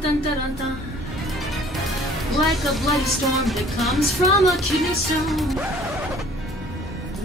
dun dun dun dun. Like a bloody storm that comes from a kidney stone.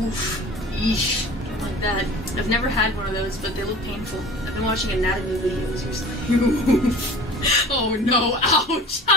Oof. Yeesh. Like that. I've never had one of those, but they look painful. I've been watching anatomy videos recently. Oof. Oh no, ouch!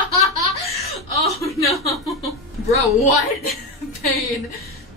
oh no! Bro, what? Pain.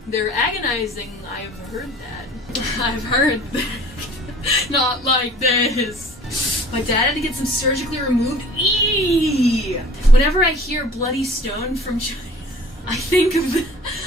They're agonizing. I've heard that. I've heard that. Not like this. My dad had to get some surgically removed. Eee! Whenever I hear bloody stone from China, I think of the,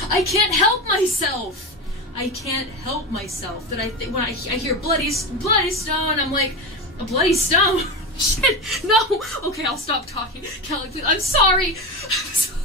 I can't help myself. I can't help myself that I th- when I, I hear bloody bloody stone, I'm like a bloody stone. Shit, no. Okay, I'll stop talking. Calli, please. I'm sorry. I'm sorry.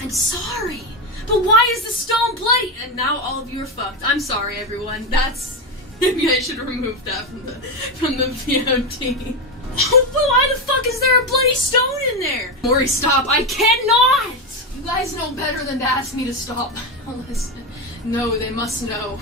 I'm sorry. But why is the stone bloody? And now all of you are fucked. I'm sorry, everyone. That's maybe I should remove that from the the but why the fuck is there a bloody stone in there? Mori, stop! I cannot. You guys know better than to ask me to stop. No, they must know.